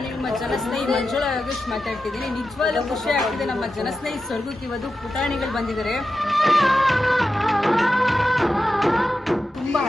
ನಾನು ನಿಮ್ಮ ಜನಸ್ನೇಹಿ ಮಂಜುಳಾ ಯೋಗೇಶ್ ಮಾತಾಡ್ತಿದ್ದೀನಿ. ನಿಜವಾಗ್ಲೂ ಖುಷಿ ಆಗ್ತಿದೆ ನಮ್ಮ ಜನಸ್ನೇಹಿ ಸ್ವರ್ಗಕ್ಕೆ ಇವತ್ತು ಪುಟಾಣಿಗಳು ಬಂದಿದ್ದಾರೆ.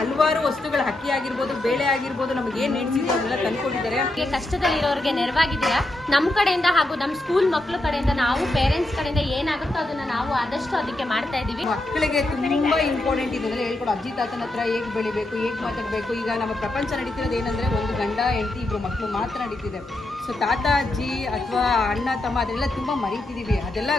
ಹಲವಾರು ವಸ್ತುಗಳು ಅಕ್ಕಿ ಆಗಿರ್ಬೋದು ಬೇಳೆ ಆಗಿರ್ಬೋದು ನಮಗೆ ಏನ್ ನೀಡ್ಸಿದ್ರು ಅದನ್ನೆಲ್ಲ ತಂದ್ಕೊಟ್ಟಿದ್ದಾರೆ. ಕಷ್ಟದಲ್ಲಿ ಕಷ್ಟದಲ್ಲಿರೋರಿಗೆ ನೆರವಾಗಿದ್ದೀರಾ? ನಮ್ಮ ಕಡೆಯಿಂದ ಹಾಗೂ ನಮ್ಮ ಸ್ಕೂಲ್ ಮಕ್ಕಳ ಕಡೆಯಿಂದ ನಾವು ಪೇರೆಂಟ್ಸ್ ಕಡೆಯಿಂದ ಏನಾಗುತ್ತೋ ಅದನ್ನ ನಾವು ಆದಷ್ಟು ಅದಕ್ಕೆ ಮಾಡ್ತಾ ಇದೀವಿ ಮಕ್ಕಳಿಗೆ ತುಂಬಾ ಇಂಪಾರ್ಟೆಂಟ್ ಇದೆ. ಅಂದ್ರೆ ಹೇಳ್ಕೊಡು ಅಜ್ಜಿ ತಾತನ ಹತ್ರ ಹೇಗ್ ಬೆಳಿಬೇಕು ಹೇಗ್ ಮಾತಾಡ್ಬೇಕು ಈಗ ನಮ್ಮ ಪ್ರಪಂಚ ನಡೀತಿರೋದು ಏನಂದ್ರೆ ಒಂದು ಗಂಡ ಹೆಂಡತಿ ಇಬ್ರು ಮಕ್ಕಳು ಮಾತ್ರ ನಡೀತಿದೆ. ಸೊ ತಾತ ಅಜ್ಜಿ ಅಥವಾ ಅಣ್ಣ ತಮ್ಮ ಅದೆಲ್ಲ ತುಂಬಾ ಮರಿತಿದೀವಿ. ಅದೆಲ್ಲ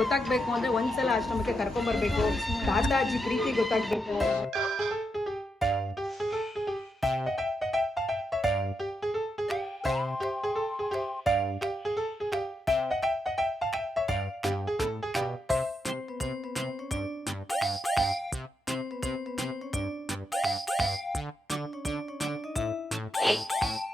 ಗೊತ್ತಾಗ್ಬೇಕು ಅಂದ್ರೆ ಒಂದ್ಸಲ ಆಶ್ರಮಕ್ಕೆ ಕರ್ಕೊಂಡ್ ಬರ್ಬೇಕು. ತಾತ ಅಜ್ಜಿ ಪ್ರೀತಿ ಗೊತ್ತಾಗ್ಬೇಕು.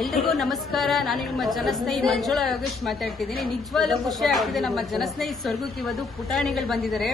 ಎಲ್ರಿಗೂ ನಮಸ್ಕಾರ. ನಾನು ನಿಮ್ಮ ಜನಸ್ನೇಹಿ ಮಂಜುಳಾ ಯೋಗೇಶ್ ಮಾತಾಡ್ತಿದ್ದೀನಿ. ನಿಜವಾಗ್ಲೂ ಖುಷಿ ಆಗ್ತಿದೆ ನಮ್ಮ ಜನಸ್ನೇಹಿ ಸ್ವರ್ಗಕ್ಕೆ ಇವತ್ತು ಪುಟಾಣಿಗಳು ಬಂದಿದ್ದಾರೆ.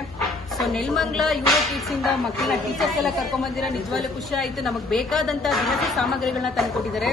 ಸೊ ನೆಲ್ಮಂಗ್ಲ ಯುವ ಕಿಡ್ಸ್ ಇಂದ ಮಕ್ಕಳನ್ನ ಟೀಚರ್ಸ್ ಎಲ್ಲ ಕರ್ಕೊಂಡ್ ಬಂದಿರ? ನಿಜವಾಗ್ಲೂ ಖುಷಿ ಆಯ್ತು. ನಮಗೆ ಬೇಕಾದಂತ ದಿನಸಿ ಸಾಮಗ್ರಿಗಳನ್ನ ತಂದ್ಕೊಟ್ಟಿದ್ದಾರೆ.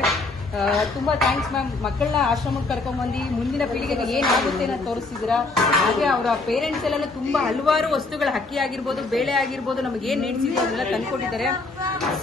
ತುಂಬಾ ಥ್ಯಾಂಕ್ಸ್ ಮ್ಯಾಮ್ ಮಕ್ಕಳನ್ನ ಆಶ್ರಮಕ್ಕೆ ಕರ್ಕೊಂಡ್ ಬಂದು, ಮುಂದಿನ ಪೀಳಿಗೆಗೆ ಏನಾಗುತ್ತೆ ಅಂತ ತೋರಿಸ್ತಿದ್ದೀರಾ? ಹಾಗೆ ಅವರ ಪೇರೆಂಟ್ಸ್ ಎಲ್ಲ ತುಂಬಾ ಹಲವಾರು ವಸ್ತುಗಳು ಅಕ್ಕಿ ಆಗಿರ್ಬೋದು, ಬೇಳೆ ಆಗಿರ್ಬೋದು, ನಮಗೆ ಏನ್ ನೀಡ್ಸಿದ್ರು ಅದನ್ನೆಲ್ಲ ತಂದ್ಕೊಟ್ಟಿದ್ದಾರೆ.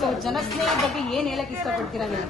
ಸೊ ಜನಸ್ನೇಹ ಬಗ್ಗೆ ಏನ್ ಹೇಳಕ್ ಇಷ್ಟಪಡ್ತೀರಾ ನೀವು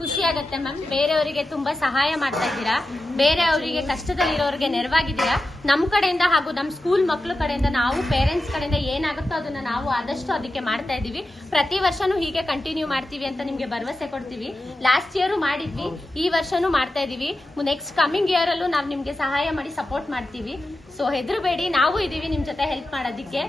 ಖುಷಿ ಆಗತ್ತೆ ಮ್ಯಾಮ್ ಬೇರೆಯವರಿಗೆ ತುಂಬಾ ಸಹಾಯ ಮಾಡ್ತಾ ಇದ್ದೀರಾ? ಬೇರೆಯವರಿಗೆ ಕಷ್ಟದಲ್ಲಿರೋರಿಗೆ ನೆರವಾಗಿದ್ದೀರಾ? ನಮ್ಮ ಕಡೆಯಿಂದ ಹಾಗೂ ನಮ್ಮ ಸ್ಕೂಲ್ ಮಕ್ಕಳ ಕಡೆಯಿಂದ ನಾವು ಪೇರೆಂಟ್ಸ್ ಕಡೆಯಿಂದ ಏನಾಗುತ್ತೋ ಅದನ್ನ ನಾವು ಆದಷ್ಟು ಅದಕ್ಕೆ ಮಾಡ್ತಾ ಇದೀವಿ. ಪ್ರತಿ ವರ್ಷನೂ ಹೀಗೆ ಕಂಟಿನ್ಯೂ ಮಾಡ್ತೀವಿ ಅಂತ ನಿಮ್ಗೆ ಭರವಸೆ ಕೊಡ್ತೀವಿ. ಲಾಸ್ಟ್ ಇಯರ್ ಮಾಡಿದ್ವಿ ಈ ವರ್ಷನೂ ಮಾಡ್ತಾ ಇದೀವಿ. ನೆಕ್ಸ್ಟ್ ಕಮಿಂಗ್ ಇಯರ್ ಅಲ್ಲೂ ನಾವು ನಿಮ್ಗೆ ಸಹಾಯ ಮಾಡಿ ಸಪೋರ್ಟ್ ಮಾಡ್ತೀವಿ. ಸೊ ಹೆದರಬೇಡಿ ನಾವು ಇದೀವಿ ನಿಮ್ ಜೊತೆ ಹೆಲ್ಪ್ ಮಾಡೋದಿಕ್ಕೆ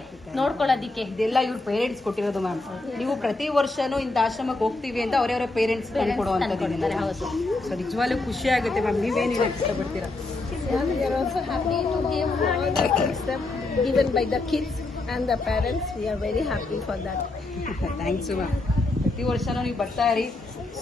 ನೋಡ್ಕೊಳ್ಳೋದಿಕ್ಕೆ. ಇದೆಲ್ಲ ಇವ್ರ ಪೇರೆಂಟ್ಸ್ ಕೊಟ್ಟಿರೋದು ಮ್ಯಾಮ್ ನೀವು ಪ್ರತಿ ವರ್ಷನೂ ಇಂತ ಆಶ್ರಮಕ್ಕೆ ಹೋಗ್ತೀವಿ ಅಂತ ಅವರವರ ಪೇರೆಂಟ್ಸ್ ತಂದ್ಕೊಡ್ತಾರೆ, ಹೌದು. ಸೊ ನಿಜವಾಗ್ಲೂ ಖುಷಿ ಆಗುತ್ತೆ ಮ್ಯಾಮ್ ನೀವೇನು ಇಷ್ಟಪಡ್ತೀರಾ? And we are also happy to give all the things that given by the kids and the parents. We are very happy for that. Thanks ma'am ಪ್ರತಿ ವರ್ಷನೂ ನೀವು ಬರ್ತಾ ಇರಿ.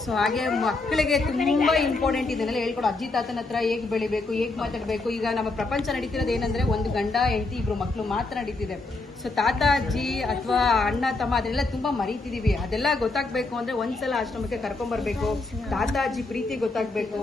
ಸೊ ಹಾಗೆ ಮಕ್ಕಳಿಗೆ ತುಂಬಾ ಇಂಪಾರ್ಟೆಂಟ್ ಇದನ್ನೆಲ್ಲ ಹೇಳ್ಕೊಡು. ಅಜ್ಜಿ, ತಾತನ ಹತ್ರ ಹೇಗೆ ಬೆಳಿಬೇಕು, ಹೇಗೆ ಮಾತಾಡಬೇಕು. ಈಗ ನಮ್ಮ ಪ್ರಪಂಚ ನಡೀತಿರೋದು ಏನಂದ್ರೆ ಒಂದು ಗಂಡ, ಹೆಂಡತಿ ಇಬ್ರು ಮಕ್ಕಳು ಮಾತ್ರ ನಡೀತಿದೆ. ಸೊ ತಾತ, ಅಜ್ಜಿ ಅಥವಾ ಅಣ್ಣ ತಮ್ಮ ಅದನ್ನೆಲ್ಲ ತುಂಬಾ ಮರಿತಿದೀವಿ. ಅದೆಲ್ಲ ಗೊತ್ತಾಗ್ಬೇಕು ಅಂದ್ರೆ ಒಂದ್ಸಲ ಆಶ್ರಮಕ್ಕೆ ಕರ್ಕೊಂಡ್ ಬರ್ಬೇಕು. ತಾತಾಜಿ ಪ್ರೀತಿ ಗೊತ್ತಾಗ್ಬೇಕು.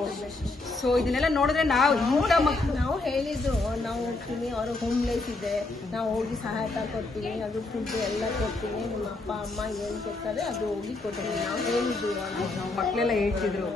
ಸೊ ಇದನ್ನೆಲ್ಲ ನೋಡಿದ್ರೆ ನಾವು ಊಟ ಮಕ್ಕಳು ನಾವು ಹೇಳಿದ್ರು ನಾವು ಹೋಗ್ತೀನಿ ಅವ್ರ ಹೋಮ್ಲೆಸ್ ಇದೆ. ನಾವು ಹೋಗಿ ಸಹಾಯ ಕೊಡ್ತೀನಿ ಅದು ಫುಡ್ ಎಲ್ಲ ಕೊಡ್ತೀನಿ. ನಿಮ್ಮ ಅಪ್ಪ ಅಮ್ಮ ಏನು ಕೊಡ್ತಾರೆ ಅದು ಹೋಗಿ ಕೊಡ್ತೀವಿ ನಾವು ಹೇಳಿದ್ವಿ ಅವ್ರಿಗೆ. ನಾವು ಮಕ್ಕಳೆಲ್ಲ ಹೇಳ್ತಿದ್ರು.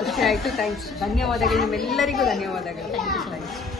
ಖುಷಿ ಆಯ್ತು. ಥ್ಯಾಂಕ್ಸ್ ಧನ್ಯವಾದಗಳು. ನಿಮ್ಮೆಲ್ಲರಿಗೂ ಧನ್ಯವಾದಗಳು. Thanks.